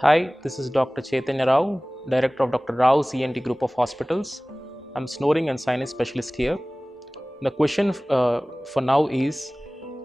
Hi, this is Dr. Chaitanya Rao, Director of Dr. Rao's ENT Group of Hospitals. I'm snoring and sinus specialist here. The question uh, for now is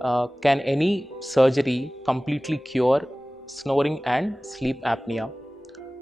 uh, Can any surgery completely cure snoring and sleep apnea?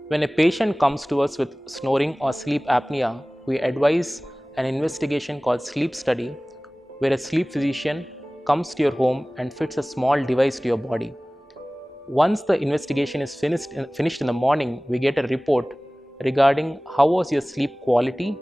When a patient comes to us with snoring or sleep apnea, we advise an investigation called sleep study, where a sleep physician comes to your home and fits a small device to your body. Once the investigation is finished, finished in the morning, we get a report regarding how was your sleep quality,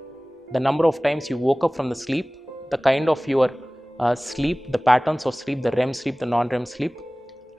the number of times you woke up from the sleep, the kind of your uh, sleep, the patterns of sleep, the REM sleep, the non-REM sleep.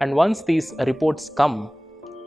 And once these reports come,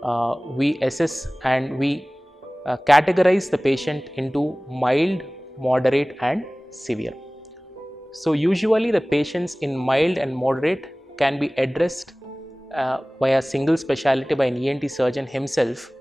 uh, we assess and we uh, categorize the patient into mild, moderate, and severe. So, usually the patients in mild and moderate can be addressed uh, by a single specialty by an ENT surgeon himself,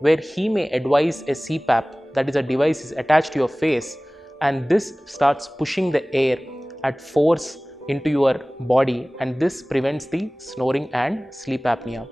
where he may advise a CPAP, that is, a device is attached to your face, and this starts pushing the air at force into your body, and this prevents the snoring and sleep apnea.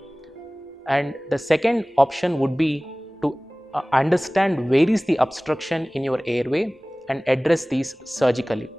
And the second option would be to uh, understand where is the obstruction in your airway and address these surgically.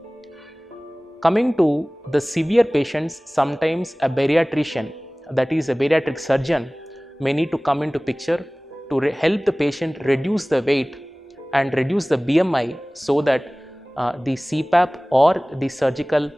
Coming to the severe patients, sometimes a bariatrician, that is a bariatric surgeon, may need to come into picture to re- help the patient reduce the weight and reduce the BMI so that uh, the CPAP or the surgical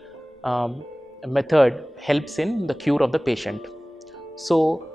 um, method helps in the cure of the patient. So,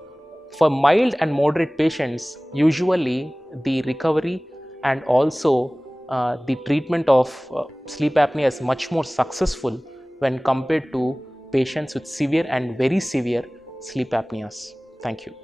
for mild and moderate patients, usually the recovery and also uh, the treatment of uh, sleep apnea is much more successful when compared to patients with severe and very severe sleep apneas. Thank you.